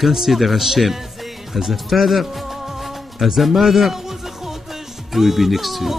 كان سيد as a father, as a mother, بي نيكست be next to you.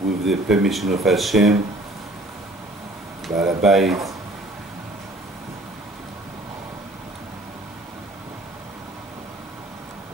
With the permission of Hashem, Barabait, Bait,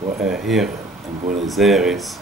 we're here in Buenos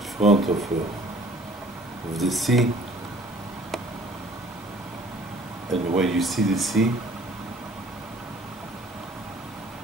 in front of, uh, of the sea, and when you see the sea,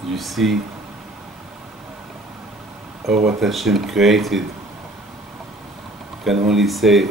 you see all what Hashem created can only say,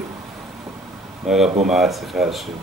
Marabo Ma'asecha Hashem.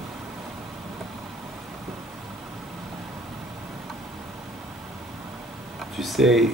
To say,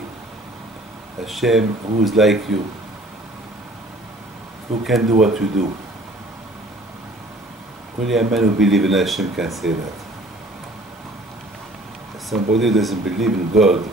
Hashem, who is like you, who can do what you do. Only a man who believes in Hashem can say that. Somebody who doesn't believe in God,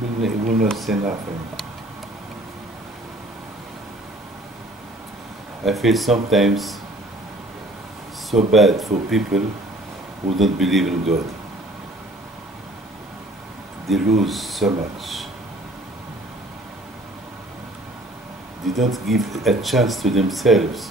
he will, not say nothing. I feel sometimes so bad for people who don't believe in God. They lose so much. They don't give a chance to themselves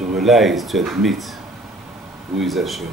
to realize, to admit who is Hashem.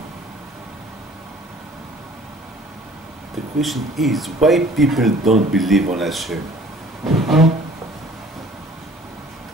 The question is why people don't believe on Hashem?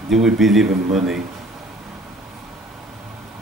They will believe in money.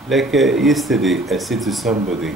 Like uh, yesterday, I said to somebody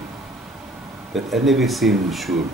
that I never seen in shul.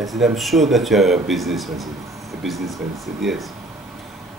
I said, I'm sure that you are a businessman. Businessman. He said, yes.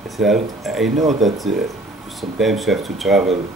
I said, I, I know that uh, sometimes you have to travel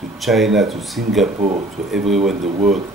to China, to Singapore, to everywhere in the world.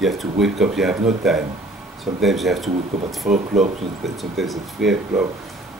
You have to wake up, you have no time. Sometimes you have to wake up at 4 o'clock, sometimes at 3 o'clock,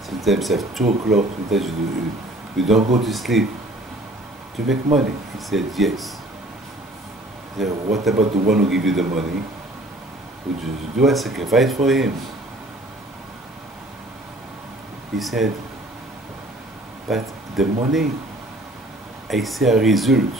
sometimes at 2 o'clock, sometimes you, do, you, don't go to sleep to make money. He said, yes. I what about the one who give you the money? Would you do a sacrifice for him? He said, but the money, I see a result.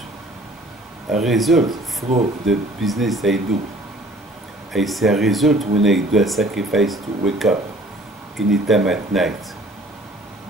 A result for the business I do. I see a result when I do a sacrifice to wake up anytime at night.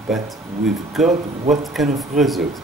But with God, what kind of result?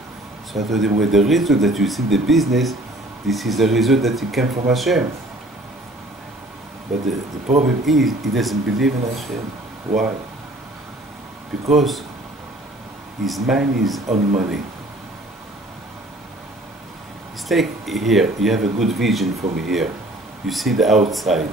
So I told him, well, the result that you see in the business, this is the result that it came from Hashem. But the, the problem is, he doesn't believe in Hashem. Why? Because his mind is on money. It's like here, you have a good vision from here. You see the outside.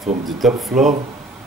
From the top floor,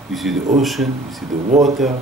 you see the ocean, you see the water.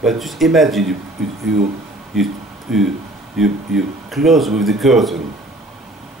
But just imagine you you you you you, you close with the curtain.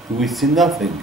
You will see nothing.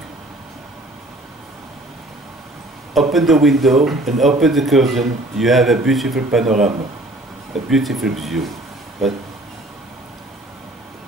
Open the window and open the curtain, you have a beautiful panorama, a beautiful view. But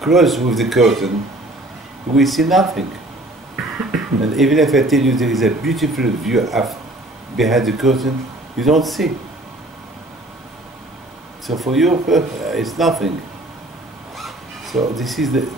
close with the curtain, we see nothing. and even if I tell you there is a beautiful view af- behind the curtain, you don't see. So for you, it's nothing. So this is the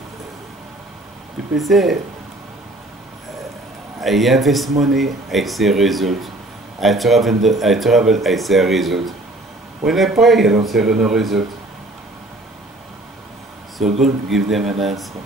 people say, uh, I invest money, I see result. I travel, I travel, I see a result. When I pray, I don't see no result. So don't give them an answer.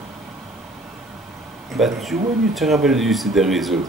But you, when you travel, you see the result.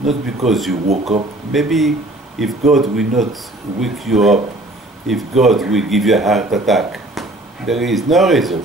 Not because you woke up. Maybe if God will not wake you up, if God will give you a heart attack, there is no result.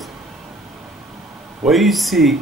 Why you see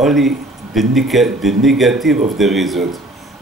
only the, the negative of the result?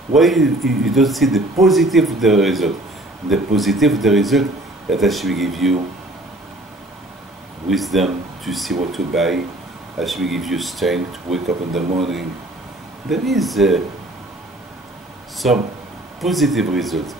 Why you, you don't see the positive of the result? The positive the result that Hashem will give you wisdom to see what to buy. Hashem will give you strength to wake up in the morning. There is uh, some positive result,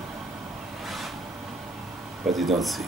but you don't see.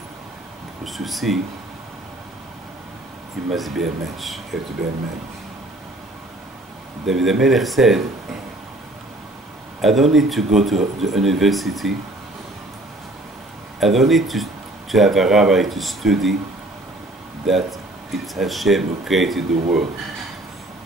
Because to see, you must be a match. You have to be a man. David HaMelech said, I don't need to go to the university. I don't need to, to have a rabbi to study that it's Hashem who created the world.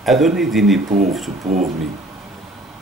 I don't need any proof to prove me.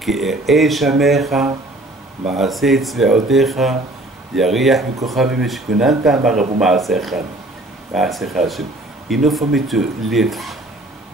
כי אראה שמך, מעשה צבעותיך, יריח בכוכבים ושכוננת, אמר רבו מעשיך, מעשיך השם. Enough for me to lift,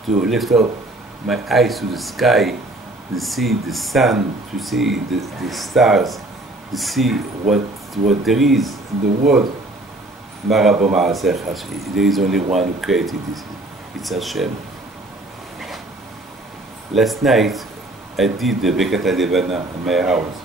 to lift up my eyes to the sky, to see the sun, to see the, the stars, to see what what there is in the world. There is only one who created this. It's Hashem. Last night, I did the Birkat levana in my house.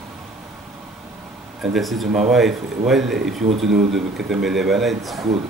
And I said to my wife, well, if you want to do the Birkat levana, it's good.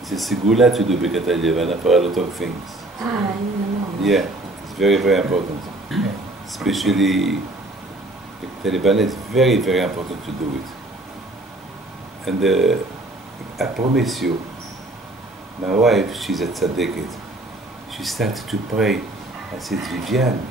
It's a segula to do Birkat levana for a lot of things. Ah, Yeah, it's very, very important. Especially Bekat Levana is very, very important to do it. And uh, I promise you, my wife, she's a tzaddiket. She started to pray. I said, Viviane,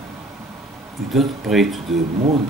you don't pray to the moon,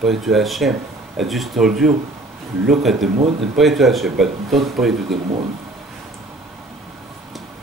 pray to Hashem. I just told you, look at the moon and pray to Hashem, but don't pray to the moon.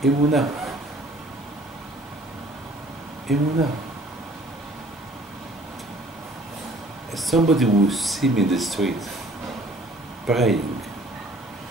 Emunah. Emunah. Somebody will see me in the street praying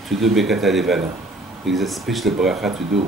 to do Birkat Levana. There is a special bracha to do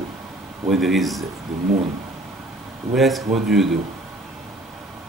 when there is the moon. He ask, what do you do?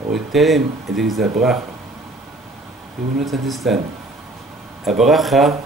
I will tell him there is a bracha. He will not understand. A bracha,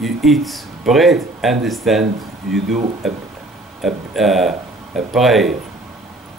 you eat bread, understand, you do a, a, a, a prayer,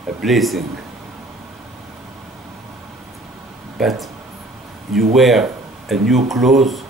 a blessing. But you wear a new clothes,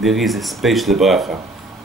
there is a special bracha.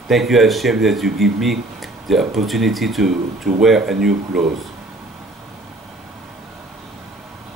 Thank you Hashem that you give me the opportunity to, to wear a new clothes.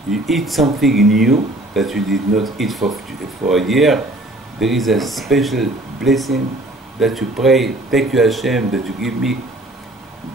You eat something new that you did not eat for, for a year, there is a special blessing that you pray, thank you Hashem that you give me.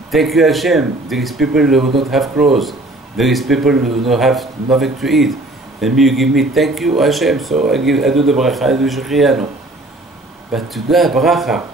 Thank you Hashem, there is people who don't have clothes, there is people who don't have nothing to eat. And you give me thank you Hashem, so I give I do the bracha, I do Shechianu. But to do a bracha,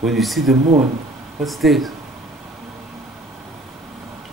when you see the moon, what's this?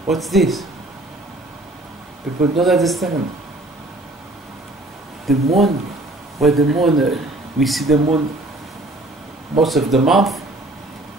What's this? People don't understand. The moon, where the moon, uh, we see the moon most of the month,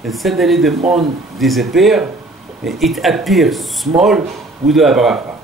and suddenly the moon disappear, and it appears small, we do a bracha.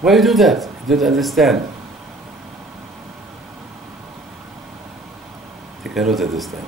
Why you do that? You don't understand. They cannot understand.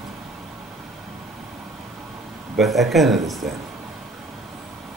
But I can understand.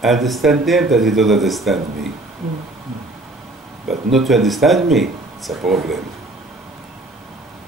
I understand them that they don't understand me. Mm. But not to understand me, it's a problem.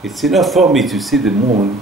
It's enough for me to see the moon,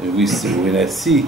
and we see, when I see,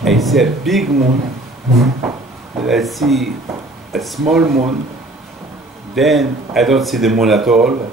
I see a big moon, and I see a small moon, then I don't see the moon at all,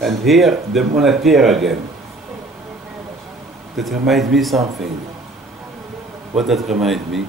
and here the moon appear again. That reminds me something. What that remind me?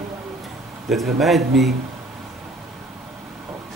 That reminds me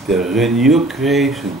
the renew creation.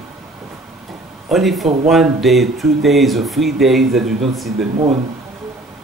Only for one day, two days, or three days that you don't see the moon,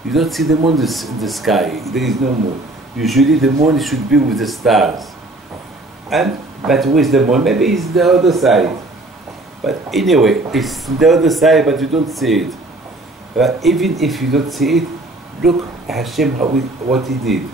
you don't see the moon in the sky. There is no moon. Usually the moon should be with the stars. And but with the moon, maybe it's the other side. But anyway, it's the other side, but you don't see it. But even if you don't see it, look Hashem how it, what he did.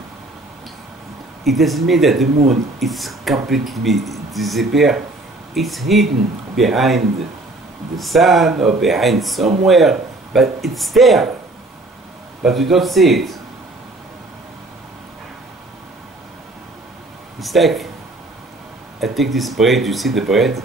It doesn't mean that the moon is completely disappear. It's hidden behind the sun or behind somewhere, but it's there. But you don't see it. It's like I take this bread, you see the bread?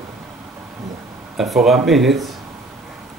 And for a minute,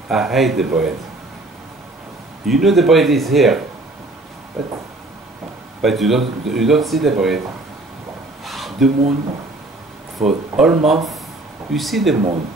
I hide the bread. You know the bread is here, but, but you, don't, you don't see the bread. The moon, for all month, you see the moon,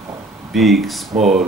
big, small,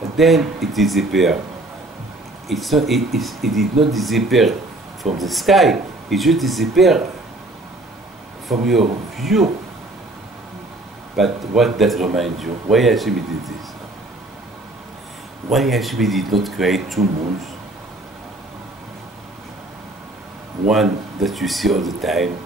and then it disappear. It's not, it, it's, it did not disappear from the sky, it just disappear from your view. But what that reminds you? Why Hashem did this? Why Hashem did not create two moons? One that you see all the time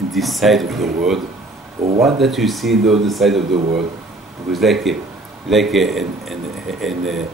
in this side of the world, or one that you see in the other side of the world, because like a, like a, in,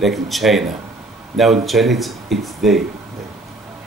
like in China. Now in China it's, it's day,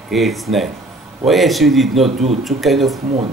here it's night. Why Hashem did not do two kind of moon?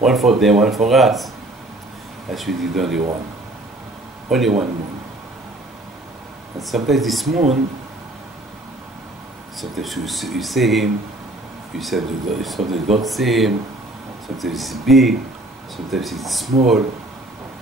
One for them, one for us. Hashem did only one. Only one moon. And sometimes this moon, sometimes you see, you see him, you sometimes you don't see him, sometimes it's big, sometimes it's small,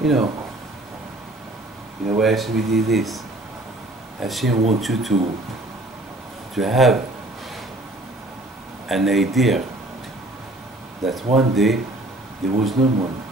you know. You know why Hashem did this? Hashem wants you to, to have an idea that one day there was no moon.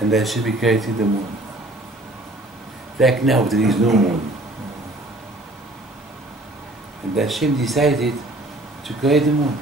And Hashem created the moon. Like now there is no moon. And Hashem decided to create the moon.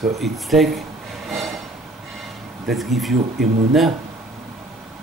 So it's like that gives you emunah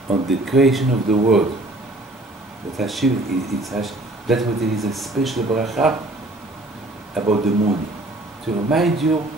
on the creation of the world. That Hashem, it's Hashem, that's what there is a special bracha about the moon. To remind you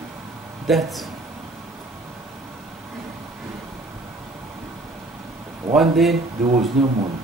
that one day there was no moon.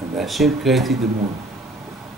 And Hashem created the moon.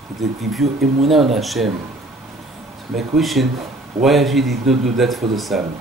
So they give you emunah on Hashem. So my question, why Hashem did not do that for the sun?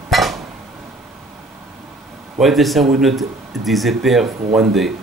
Why the sun would not disappear for one day?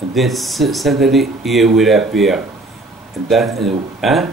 And then suddenly it will appear. And that, and, huh?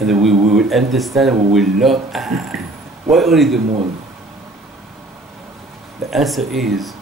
And we, we will understand, we will love. Ah, why only the moon? The answer is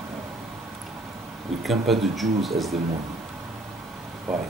we compare the Jews as the moon. Why?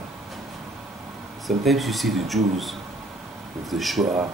Sometimes you see the Jews with the Shoah,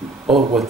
with all what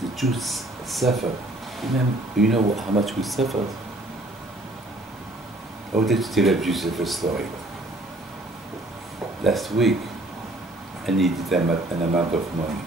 the Jews suffer. Remember, you know how much we suffered? I wanted to tell Joseph a story. Last week, I needed an amount of money.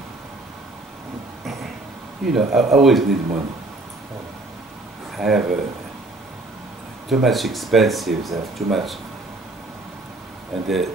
You know, I always need money. I have uh, too much expenses, I have too much. And the,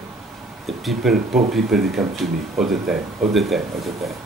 the people, poor people, they come to me all the time, all the time, all the time.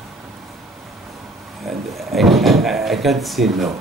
And I, I, I- can't say no.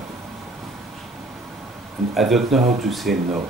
And I don't know how to say no.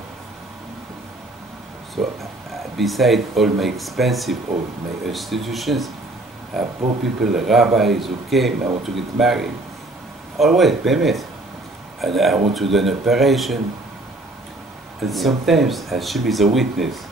So beside all my expensive, all my institutions, have poor people, rabbis who came, I want to get married. Always, permit. And I want to do an operation. And sometimes, Hashem is a witness,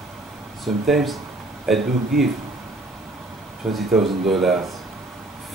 sometimes I do give $20,000,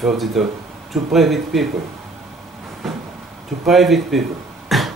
$30,000 to private people. To private people.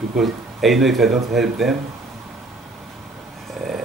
Because I know if I don't help them, uh,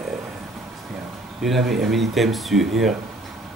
you know how many, times you hear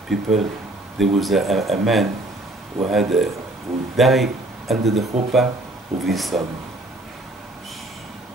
people, there was a, a, man who had a, who died under the chuppah of his son.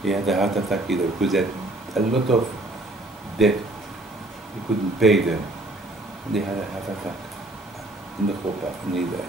He had a heart attack either because he had a lot of debt. He couldn't pay them. They had a heart attack in the chuppah and he died.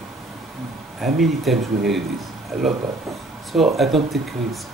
How many times we hear this? A lot of. So I don't take risk.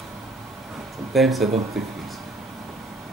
Sometimes I don't take risk.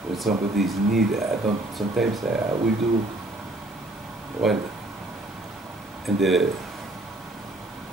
When somebody is need, I don't. Sometimes I, will do. Well, and the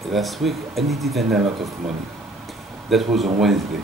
last week I needed an amount of money. That was on Wednesday.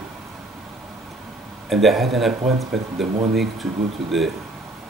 And I had an appointment in the morning to go to the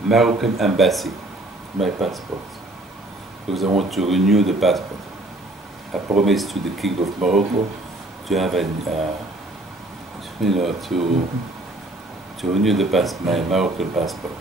Moroccan embassy, my passport, because I want to renew the passport. I promised to the King of Morocco to have an, uh, you know, to to renew the pass, my Moroccan passport.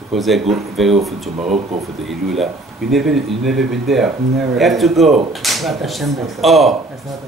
Because I go very often to Morocco for the Hilula. You never, you never been there. Never You have to go. Ezrat Hashem, Ezrat Oh, Hashem.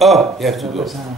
oh, you have to go. Hashem,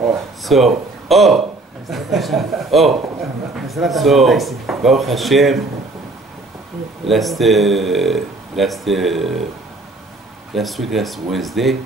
yeah. So, oh, Ezrat Hashem. oh. Ezrat Hashem, So. Baruch Hashem, last, uh, last, uh, last week, last Wednesday,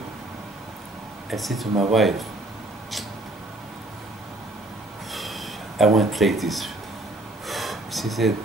I said to my wife, I went like this. She said,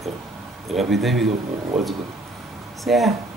Rabbi David, what's good? I said, ah,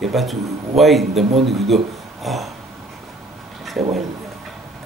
yeah, but why in the morning you go, ah. I said, well,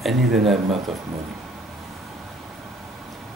I need an amount of money.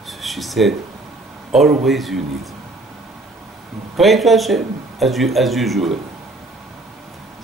So she said, always you need. Pray to Hashem as, you, as usual.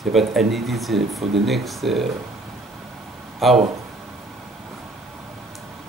Said, but I need it uh, for the next uh, hour.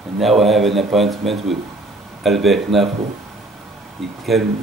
And now I have an appointment with Albert Knafo. He came,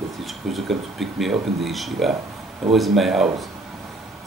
that he's supposed to come to pick me up in the yeshiva. I was in my house.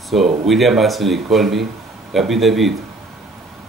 So William Arsenault called me, Rabbi David,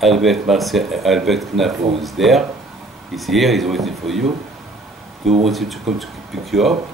Albert, Marce- Albert Knafo is there. He's here, he's waiting for you. Do you want him to come to pick you up?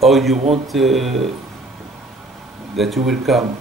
Or you want uh, that you will come?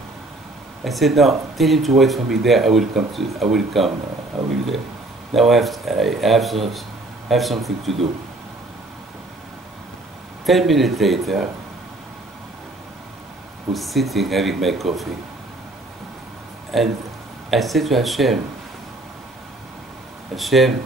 I said, no, tell him to wait for me there. I will come to, I will come. uh, I will, uh, now I have, I have, have something to do. Ten minutes later, I was sitting having my coffee, and I said to Hashem, Hashem,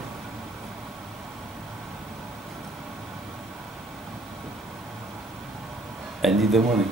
I need the money.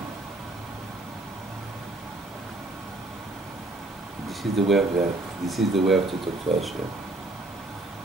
This is the way of that. This is the way of to talk to Hashem.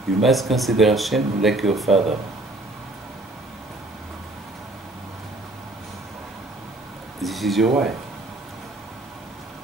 You must consider Hashem like your father. This is your wife.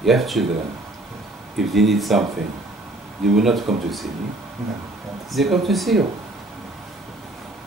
You have children. If they need something, you will not come to see me. No. They come to see you.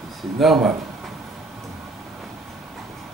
This is normal.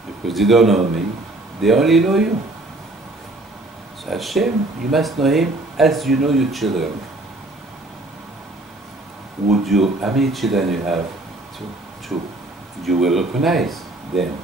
Because they don't know me, they only know you. So Hashem, you must know Him as you know your children. Would you, how many children you have? Two. Two. You will recognize them.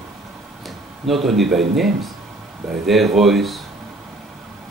Not only by names, by their voice,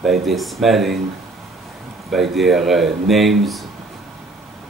by their smelling, by their uh, names.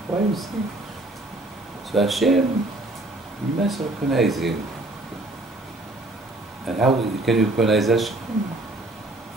Why you see? So Hashem, you must recognize Him. And how can you recognize Hashem?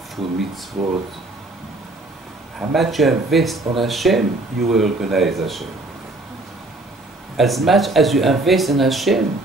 Through mitzvot. How much you invest on Hashem, you will recognize Hashem. As much as you invest in Hashem,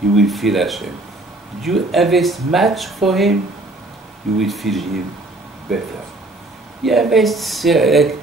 you will feel Hashem. You invest much for Him, you will feel Him better. You invest uh, like,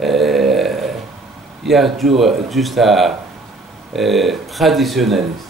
uh, you are just a uh, traditionalist.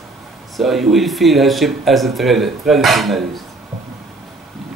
So you will feel Hashem as a tra- traditionalist.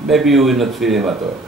Maybe you will not feel Him at all.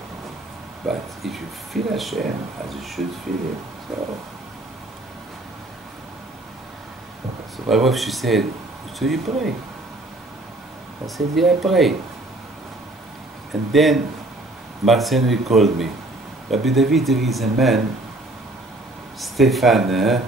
But if you feel Hashem as you should feel Him, so. My wife, she said, so you pray? I said, yeah, I pray. And then Marcel called me. Rabbi David, there is a man, Stefan, eh?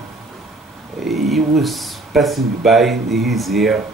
he was passing by, he's here,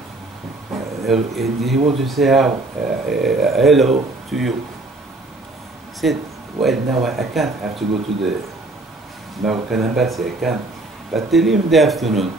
uh, and he wanted to say how, uh, uh, hello to you. He said, well, now I, can't, I have to go to the Moroccan embassy, I can't. But tell him the afternoon.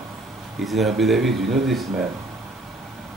He said, Rabbi David, you know this man.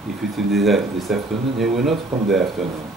If you tell this, this afternoon, he will not come the afternoon.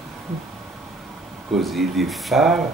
Because he lives far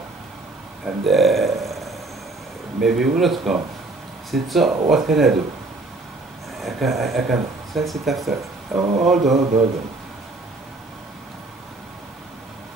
and uh, maybe he will not come. He said, so what can I do? I can, I, I can, so I said after, oh, hold on, hold on, hold on.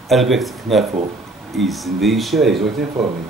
Albert Knafo is in the yeshiva, he's waiting for me.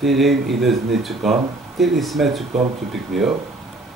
Tell him he doesn't need to come. Tell this man to come to pick me up.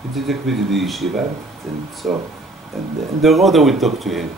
He to take me to the yeshiva. And so, and, and the road I will talk to him.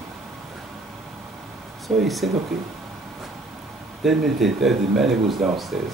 So he said, okay. Ten minutes later, the man was downstairs.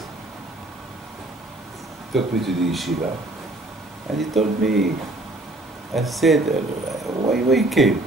He Took me to the yeshiva. And he told me, I said, uh, why, why you came?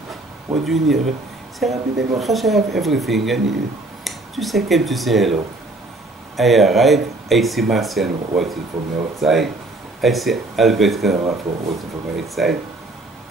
What do you need? He said, Rabbi David Chash, I have everything. And he, just I came to say hello. I arrived, I see Marciano waiting for me outside. I see Albert waiting for me outside.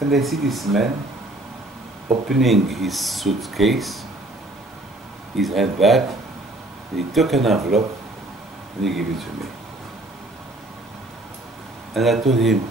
And I see this man opening his suitcase, his handbag. He took an envelope and he gave it to me. And I told him,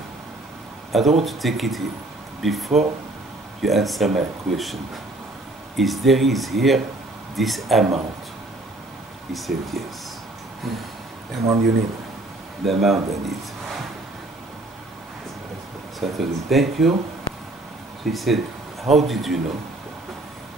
I don't want to take it before you answer my question. Is there is here this amount? He said yes. The amount you need. The amount I need. I told him, thank you. So he said, how did you know?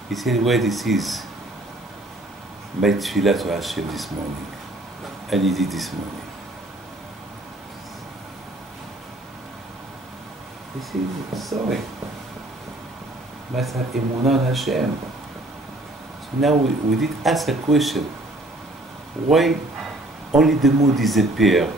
He said, where this is, my tefillah to Hashem this morning. And he did this morning. This is sorry. Must have emunah Hashem. So now we, we did ask a question. Why only the moon disappear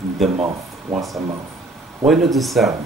in the month, once a month? Why not the sun?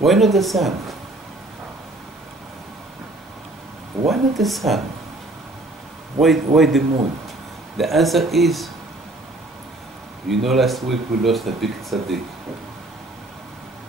Why not the sun? Why not the sun? Why, why the moon? The answer is, you know, last week we lost a big tzaddik.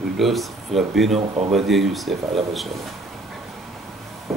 We lost Rabino Ovadia Yosef alav shalom.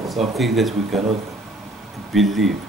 Something that we cannot believe.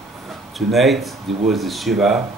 Tonight there was the Shiva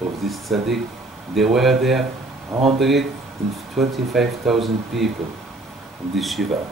of this tzaddik. They were there 125,000 people in this Shiva.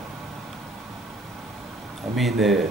I mean, uh,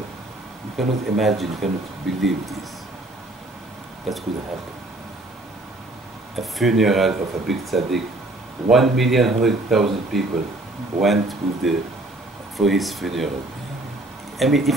you cannot imagine, you cannot believe this. That could happen. A funeral of a big tzaddik. One million hundred thousand people went with the for his funeral. I mean, if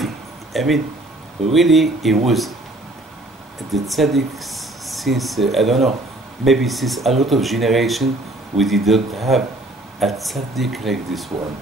I mean, really, it was the tzaddik since uh, I don't know, maybe since a lot of generation we didn't have a tzaddik like this one.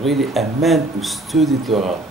really a man who studied Torah.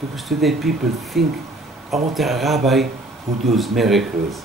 Because today people think, oh, I want a rabbi who does miracles.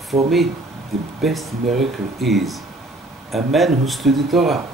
For me, the best miracle is a man who studied Torah.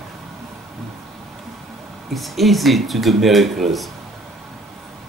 It's easy to do miracles,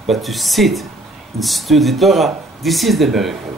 but to sit and study Torah, this is the miracle.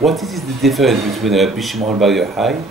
What is the difference between Rabbi Shimon Bar Yochai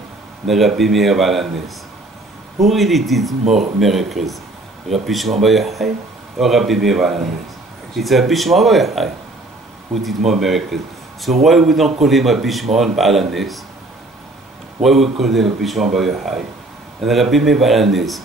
and Rabbi Meir HaNes? Who really did more miracles? Rabbi Shimon Bar Yochai or Rabbi Meir HaNes? It's Rabbi Shimon Bar Yochai who did more miracles. So why we don't call him Rabbi Shimon HaNes? Why we call him Rabbi Shimon Bar Yochai? And Rabbi Meir HaNes,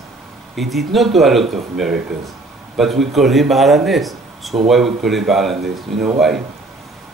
he did not do a lot of miracles, but we call him Baal HaNes. So why we call him Baal HaNes? You know why?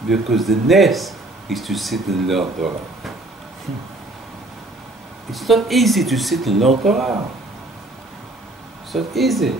Because the Nes is to sit and learn Torah. Hmm. It's not easy to sit and learn Torah. It's not easy.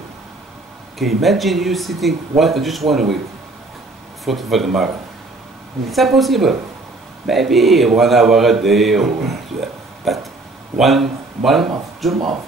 Can you imagine you sitting one, just one week for the Gemara? Hmm. It's impossible. Maybe one hour a day, or but one one month, two months.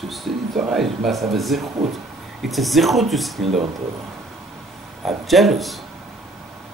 To study Torah, you must have a zichut. It's a to sit and learn Torah. I'm jealous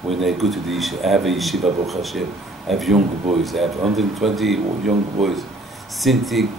when I go to the yeshiva. I have a yeshiva, Baruch Hashem. I have young boys. I have 120 young boys sitting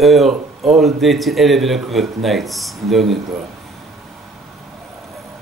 all, all day till 11 o'clock at night learning Torah.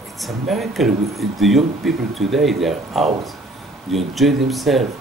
It's a miracle. The young people today, they are out. They enjoy themselves.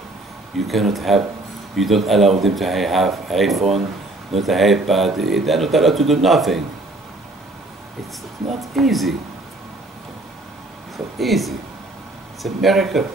You cannot have, you don't allow them to have iPhone, not an iPad. They're not allowed to do nothing. It's not easy. It's not easy. It's a miracle.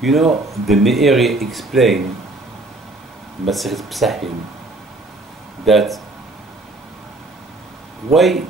You know, the Meiri explained, Masechet Pesachim, that why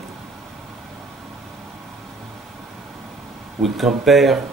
we compare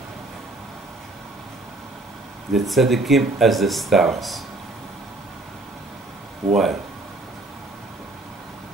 the tzaddikim as the stars. Why?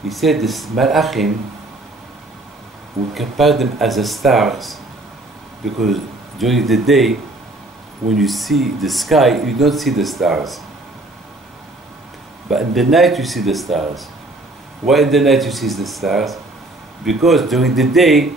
He said this Malachim, we compare them as the stars because during the day, when you see the sky, you don't see the stars. But in the night, you see the stars. Why in the night you see the stars? Because during the day,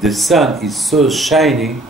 the sun is so shining,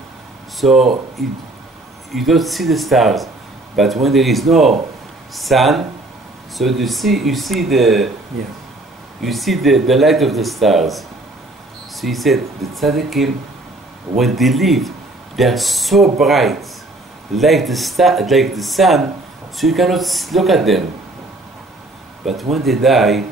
so it, you don't see the stars. But when there is no sun, so you see you see the Yes. You see the, the light of the stars. So he said the tzaddikim, when they live, they are so bright, like the star, like the sun, so you cannot look at them. But when they die,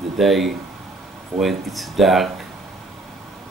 they die when it's dark,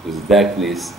with darkness,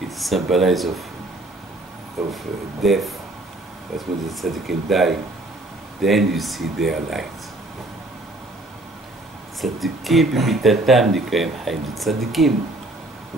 it symbolizes of of uh, death. But when the tzaddikim die, then you see their light. צדיקים במיתתם נקראים חיים. זה צדיקים.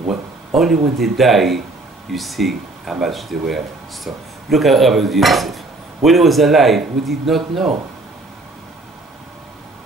when, only when they die, you see how much they were strong. Look at Rabbi Yosef. When he was alive, we did not know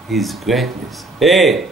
his greatness. Hey!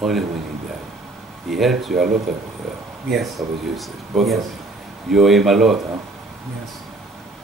Only when he died. He helped you a lot, of, uh, Yes. Rabbi Yosef. Both Yes. of you. You owe him a lot, huh? Yes.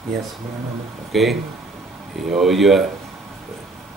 Yes. I remember. Okay? You know, you are,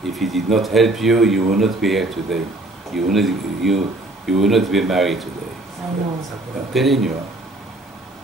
if he did not help you, you will not be here today. You will not, you, you will not be married today. I know. I'm telling you,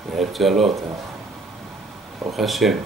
he helped you a lot. Huh? Baruch Hashem.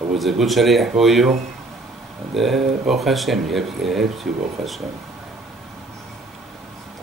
I was a good shaliach for you, and uh, Baruch Hashem, he helped, he helped you, Baruch Hashem.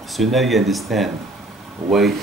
So now you understand why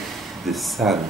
the sun,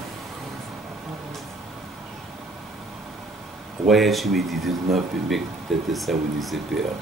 why Hashem did not make that the sun will disappear.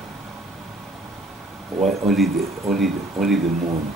Why only the only the only the moon?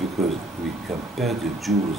Because we compare the Jews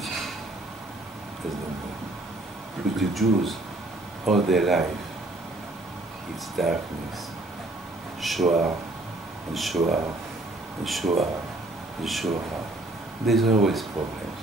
as the moon. Because the Jews, all their life, it's darkness. Shoah and Shoah and Shoah and Shoah. There's always problems.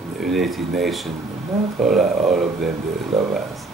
And the United Nations, not all, all of them, they love us.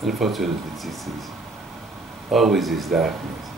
Unfortunately, this is always is darkness.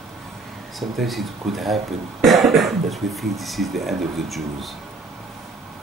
Sometimes it could happen that we think this is the end of the Jews.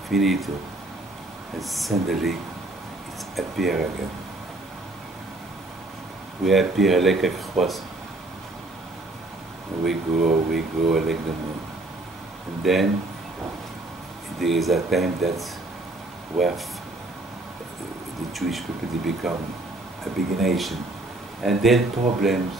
Finito. Uh, and suddenly it's appear again. We appear like a croissant. We grow, we grow like the moon. And then there is a time that we have the Jewish people they become a big nation. And then problems,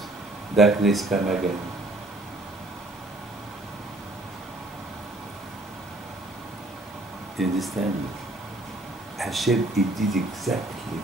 darkness come again. You understand me? Hashem, he did exactly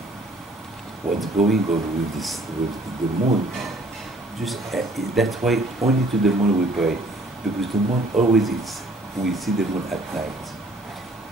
what's going on with this with the moon. Just uh, that's why only to the moon we pray, because the moon always is. We see the moon at night,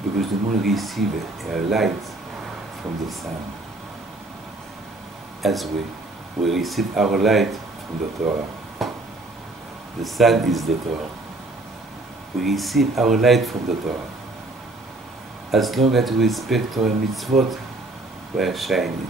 because the moon receives light from the sun. As we we receive our light the Torah. The sun is the Torah. We receive our light from the Torah. As long as we respect Torah mitzvot, we are shining.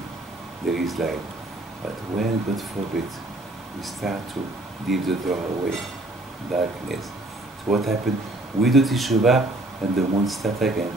There is light. But when, God forbid, we start to leave the Torah away, darkness. So what happened? We do teshuvah, and the moon start again.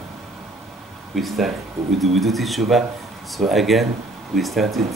We start. We do, we do teshuvah, so again we started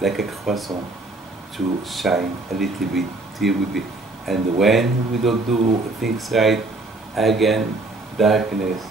like a croissant to shine a little bit till we be. And when we don't do things right, again darkness.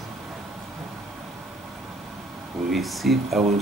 We receive our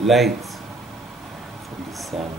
light from the sun.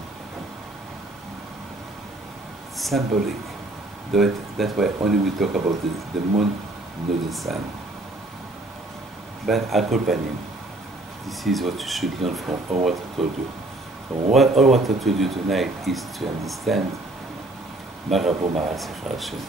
Symbolic. That's why only we talk about the, the moon, not the sun. But accompanying. This is what you should learn from all what I told you. So what, I told you tonight is to understand Marabu Hashem.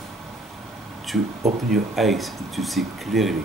To open your eyes and to see clearly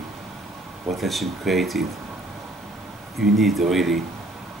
what Hashem created. You need really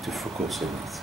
to focus on it.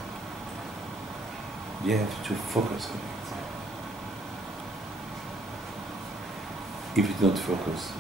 You have to focus on it. If you don't focus,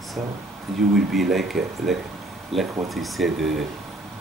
so you will be like like like what he said, uh,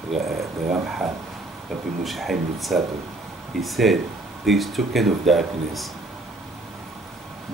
Ra- the Ramchal, Rabbi Moshe Luzzatto. He said there is two kind of darkness.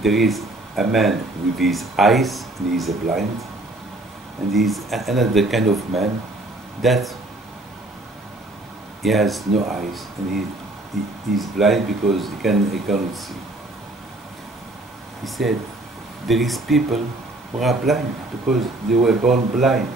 There is a man with his eyes and he is blind, and there is another kind of man that he has no eyes and he, he he's blind because he can he cannot see. He said there is people who are blind because they were born blind.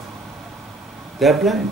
They are blind.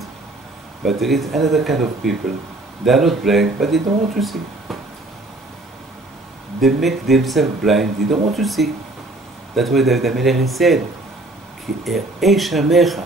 But there is another kind of people, they are not blind, but they don't want to see. They make themselves blind, they don't want to see. That's why the, the Melech said, "Ki e'eh shamecha,"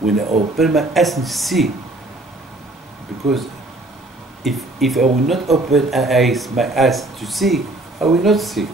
when I open my eyes and see. Because if, if I will not open my eyes, my eyes to see, I will not see.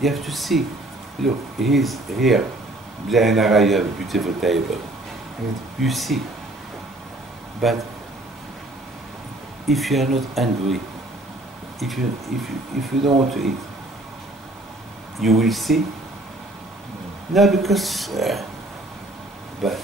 You have to see. Look, he's here. Blind Nara, you have a beautiful table. You see. But if you are not angry, if you if you if you don't want to eat, you will see. No, because, uh, but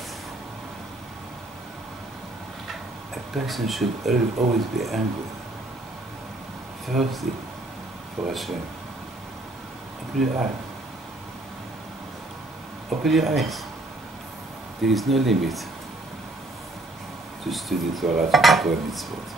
a person should always be angry. Thirsty for Hashem. Open your eyes. Open your eyes. There is no limit to study Torah, to Torah mitzvot.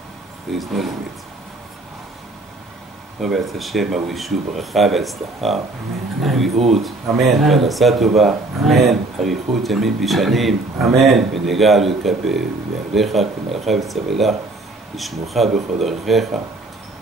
There is no limit. בעזרת השם, הווישו ברכה והצלחה, בריאות, אמן. פרנסה טובה, אמן. אריכות ימים בשנים, אמן. ונגע בידיך כמלאכה וצוולך, לשמורך בכל דרכיך,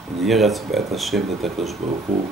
ונהיה רצו בעזרת השם את הקדוש ברוך הוא,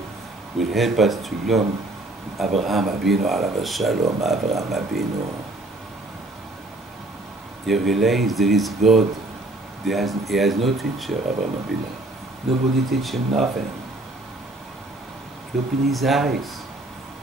will help us to learn אברהם אבינו עליו השלום, אברהם אבינו. You realize there is God, he has, he has no teacher, Abraham. Nobody teach him nothing. He opened his eyes.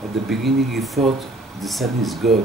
At the beginning he thought the sun is God.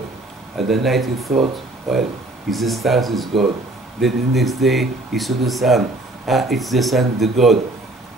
At the night he thought, well, it's the stars is God. Then the next day he saw the sun. Ah, it's the sun, the God.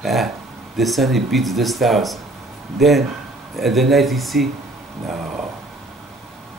Ah, the sun he beats the stars. Then at the night he see, no,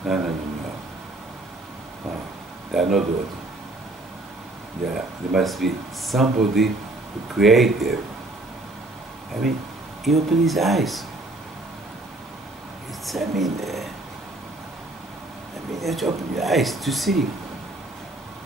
no, no, no. no. They are not God. There, there must be somebody who created. them. I mean, he opened his eyes. It's, I mean, uh, I mean, you have to open your eyes to see.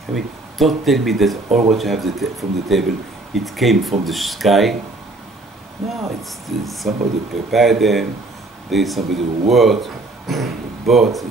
I mean, don't tell me that all what you have the from the table, it came from the sky. No, it's, it's somebody who prepared them. There is somebody who worked, bought,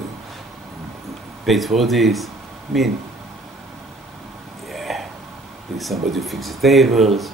paid for this. I mean, yeah, did somebody fix the tables?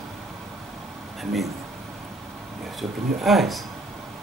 I mean, you have to open your eyes.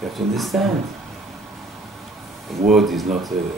You have to understand. The world is not a.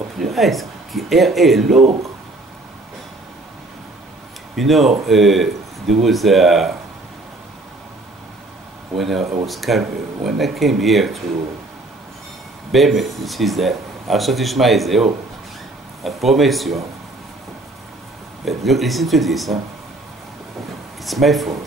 open your eyes. Hey, hey look. You know, uh, there was a. When I was when I came here to Bemet, this is the Ashot Ishmael, I promise you. Ah, but look, listen to this, huh? It's my fault.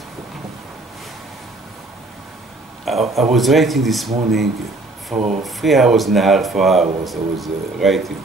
I, I was writing this morning for three hours and a half, four hours. I was uh, writing,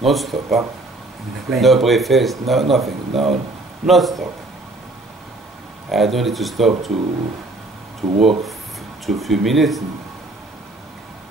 non stop, ah. huh? Plane. No breakfast, no nothing, no, not stop. I don't need to stop to to walk to a few minutes.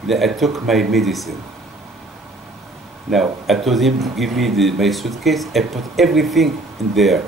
Then I took my medicine. Now I told him to give me the, my suitcase. I put everything in there.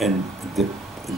And the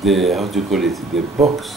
the how do you call it? The box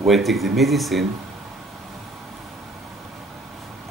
where I take the medicine.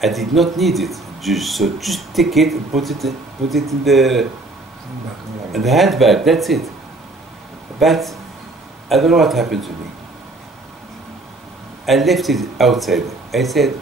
I did not need it. Just so just take it and put it put it in the in the handbag. That's it. But I don't know what happened to me. I left it outside. I said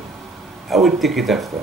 I will take it after,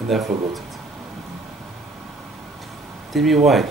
and I forgot it. Tell me why.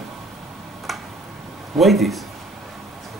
Why this?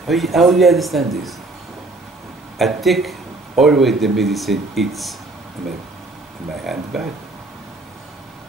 How you, you understand this? I take always the medicine. It's in my, in my handbag.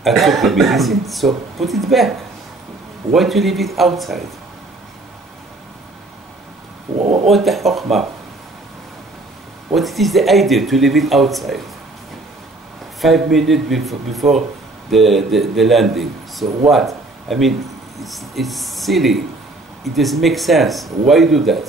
I took the medicine, so put it back. Why to leave it outside? Wha- What the hukmah? What is the idea to leave it outside? Five minutes before, before the, the, the landing. So what? I mean, it's, it's silly. It doesn't make sense. Why do that?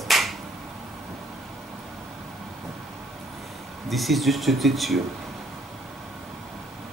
This is just to teach you.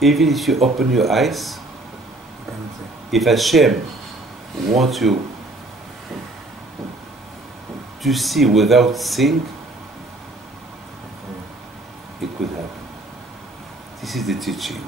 Even if you open your eyes, if Hashem wants you to see without seeing, it could happen. This is the teaching.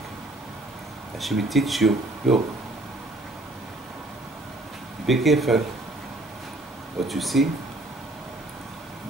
Hashem will teach you, look, be careful what you see.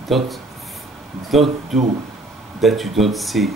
Don't, don't do that you don't see,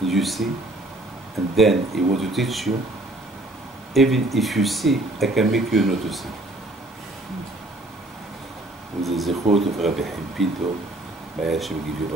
you see, and then he want to teach you, even if you see, I can make you not to see. With the zechut of Rabbi Haim Pinto, may Hashem give you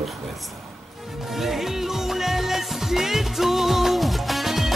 جيتو.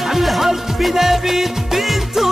عالهرب ده بيتو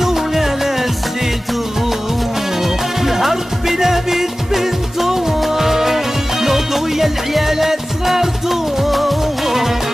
لولا نسيتو الهرب ده بيتو نوضوا يا العيال صغرتو.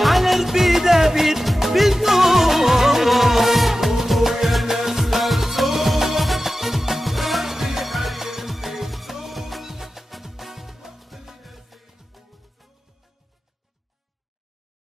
على البيت ده